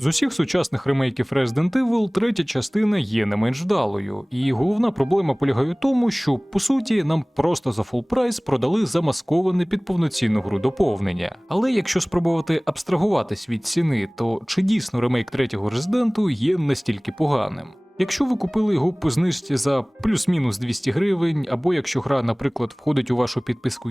З усіх сучасних ремейків Resident Evil третя частина є не менш вдалою, і головна проблема полягає в тому, що по суті нам просто за фул прайс продали замасковане під повноцінну гру доповнення. Але якщо спробувати абстрагуватись від ціни, то чи дійсно ремейк третього Резиденту є настільки поганим? Якщо ви купили його по знижці за плюс-мінус 200 гривень, або якщо гра, наприклад, входить у вашу підписку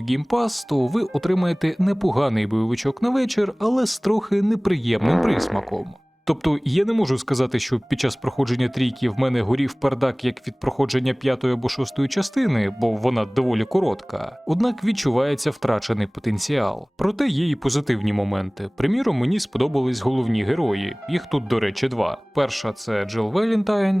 Game Pass, то ви отримаєте непоганий бойовичок на вечір, але з трохи неприємним присмаком. Тобто я не можу сказати, що під час проходження трійки в мене горів пердак як від проходження п'ятої або шостої частини, бо вона доволі коротка. Однак відчувається втрачений потенціал. Проте є і позитивні моменти. Приміром, мені сподобались головні герої. Їх тут, до речі, два. Перша це Джил Велентайн,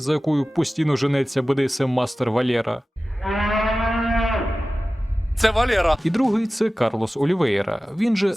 за якою постійно женеться BDSM мастер Валєра. Це Валера. І другий це Карлос Олівейра. Він же.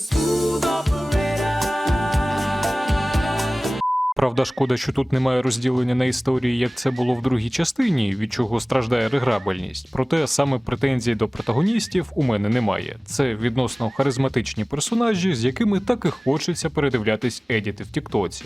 Правда, шкода, що тут немає розділення на історії, як це було в другій частині, від чого страждає реграбельність. Проте саме претензій до протагоністів у мене немає. Це відносно харизматичні персонажі, з якими так і хочеться передивлятись едіти в Тіктоці.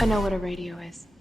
I know what a radio is.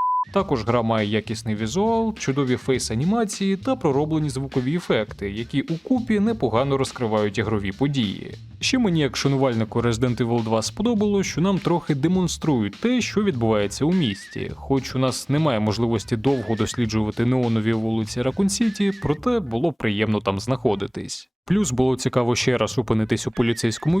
Також гра має якісний візуал, чудові фейс-анімації та пророблені звукові ефекти, які укупі непогано розкривають ігрові події. Ще мені, як шанувальнику Resident Evil 2, сподобалось, що нам трохи демонструють те, що відбувається у місті. Хоч у нас немає можливості довго досліджувати неонові вулиці Ракун Сіті, проте було приємно там знаходитись. Плюс було цікаво ще раз опинитись у поліцейському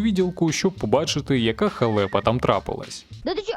відділку, щоб побачити, яка халепа там трапилась. Да ты чё?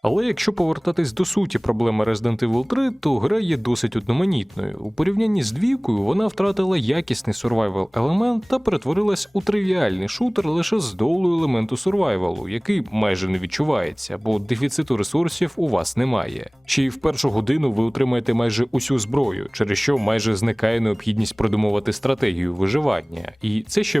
Але якщо повертатись до суті проблеми Resident Evil 3, то гра є досить одноманітною. У порівнянні з двійкою вона втратила якісний сурвайвал елемент та перетворилась у тривіальний шутер лише з долою елементу сурвайвалу, який майже не відчувається, бо дефіциту ресурсів у вас немає. Ще й в першу годину ви отримаєте майже усю зброю, через що майже зникає необхідність продумувати стратегію виживання. І це ще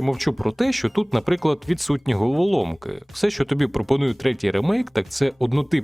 мовчу про те, що тут, наприклад, відсутні головоломки. Все, що тобі пропонує третій ремейк, так це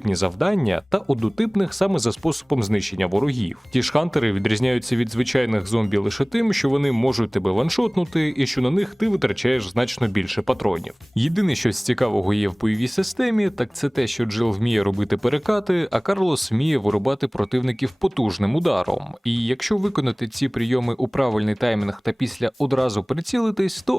однотипні завдання та однотипних саме за способом знищення ворогів. Ті ж хантери відрізняються від звичайних зомбі лише тим, що вони можуть тебе ваншотнути, і що на них ти витрачаєш значно більше патронів. Єдине, що з цікавого є в бойовій системі, так це те, що Джил вміє робити перекати, а Карлос вміє вирубати противників потужним ударом. І якщо виконати ці прийоми у правильний таймінг та після одразу прицілитись, то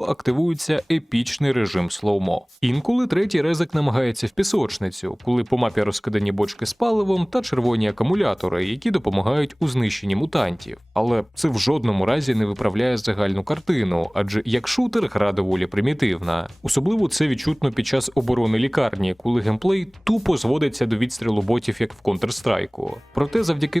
активується епічний режим слоумо. Інколи третій резик намагається в пісочницю, коли по мапі розкидані бочки з паливом та червоні акумулятори, які допомагають у знищенні мутантів. Але це в жодному разі не виправляє загальну картину, адже як шутер гра доволі примітивна. Особливо це відчутно під час оборони лікарні, коли геймплей тупо зводиться до відстрілу ботів, як в Counter-Strike. Проте, завдяки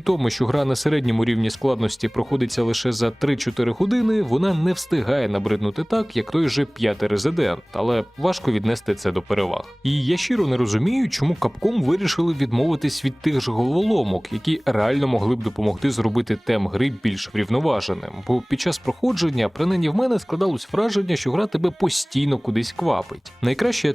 тому, що гра на середньому рівні складності проходиться лише за 3-4 години, вона не встигає набриднути так, як той же п'ятий резидент, але важко віднести це до переваг. І я щиро не розумію, чому Capcom вирішили відмовитись від тих же головоломок, які реально могли б допомогти зробити тем гри більш врівноваженим. Бо під час проходження, принаймні в мене складалось враження, що гра тебе постійно кудись квапить. Найкраще я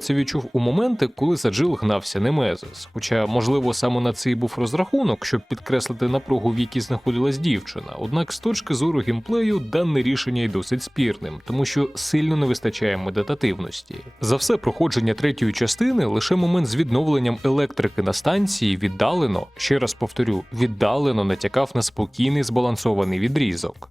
це відчув у моменти, коли за Джил гнався Немезис. Хоча, можливо, саме на це і був розрахунок, щоб підкреслити напругу, в якій знаходилась дівчина. Однак, з точки зору геймплею, дане рішення й досить спірним, тому що сильно не вистачає медитативності. За все проходження третьої частини лише момент з відновленням електрики на станції віддалено, ще раз повторю, віддалено натякав на спокійний збалансований відрізок.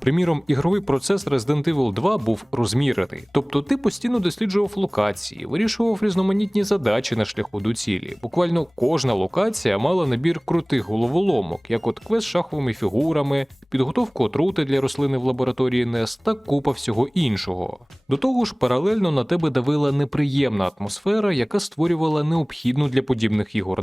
Приміром, ігровий процес Resident Evil 2 був розмірений, тобто ти постійно досліджував локації, вирішував різноманітні задачі на шляху до цілі. Буквально кожна локація мала набір крутих головоломок, як от квест з шаховими фігурами, підготовку отрути для рослини в лабораторії NES та купа всього іншого. До того ж, паралельно на тебе давила неприємна атмосфера, яка створювала необхідну для подібних ігор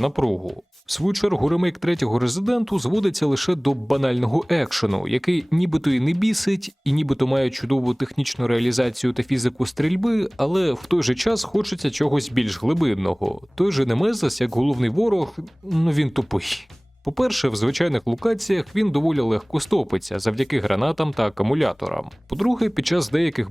напругу. В свою чергу ремейк третього резиденту зводиться лише до банального екшену, який нібито і не бісить, і нібито має чудову технічну реалізацію та фізику стрільби, але в той же час хочеться чогось більш глибинного. Той же Немезис, як головний ворог, ну він тупий. По-перше, в звичайних локаціях він доволі легко стопиться завдяки гранатам та акумуляторам. По-друге, під час деяких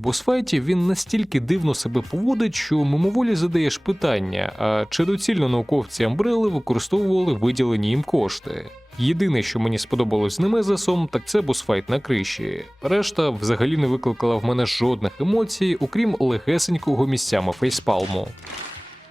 босфайтів він настільки дивно себе поводить, що мимоволі задаєш питання: а чи доцільно науковці Амбрели використовували виділені їм кошти? Єдине, що мені сподобалось з Немезисом, так це босфайт на криші. Решта взагалі не викликала в мене жодних емоцій, окрім легесенького місцями фейспалму.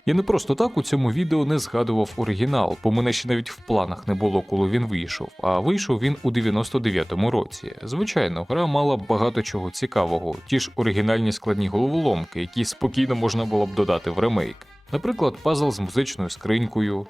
Я не просто так у цьому відео не згадував оригінал, бо мене ще навіть в планах не було, коли він вийшов. А вийшов він у 99-му році. Звичайно, гра мала багато чого цікавого, ті ж оригінальні складні головоломки, які спокійно можна було б додати в ремейк. Наприклад, пазл з музичною скринькою.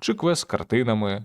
Чи квест з картинами.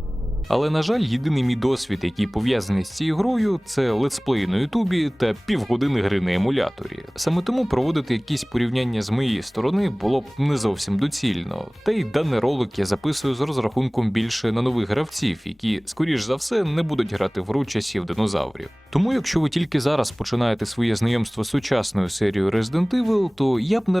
Але, на жаль, єдиний мій досвід, який пов'язаний з цією грою, це летсплей на Ютубі та півгодини гри на емуляторі. Саме тому проводити якісь порівняння з моєї сторони було б не зовсім доцільно. Та й даний ролик я записую з розрахунком більше на нових гравців, які, скоріш за все, не будуть грати в гру часів динозаврів. Тому, якщо ви тільки зараз починаєте своє знайомство з сучасною серією Resident Evil, то я б не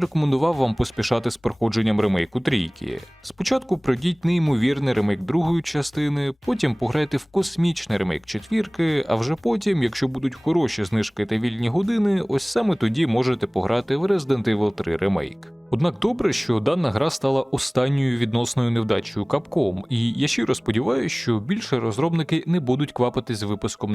рекомендував вам поспішати з проходженням ремейку трійки. Спочатку пройдіть неймовірний ремейк другої частини, потім пограйте в космічний ремейк четвірки, а вже потім, якщо будуть хороші знижки та вільні години, ось саме тоді можете пограти в Resident Evil 3 ремейк. Однак добре, що дана гра стала останньою відносною невдачею Capcom, і я щиро сподіваюся, що більше розробники не будуть квапити з випуском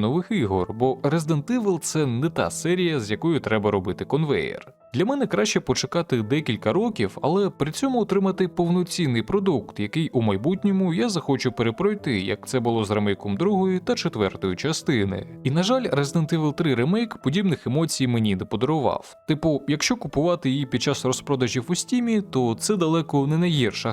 нових ігор, бо Resident Evil це не та серія, з якою треба робити конвеєр. Для мене краще почекати декілька років, але при цьому отримати повноцінний продукт, який у майбутньому я захочу перепройти, як це було з ремейком другої та четвертої частини. І на жаль, Resident Evil 3 ремейк подібних емоцій мені не подарував. Типу, якщо купувати її під час розпродажів у стімі, то це далеко не найгірша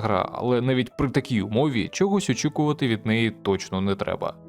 гра, але навіть при такій умові чогось очікувати від неї точно не треба.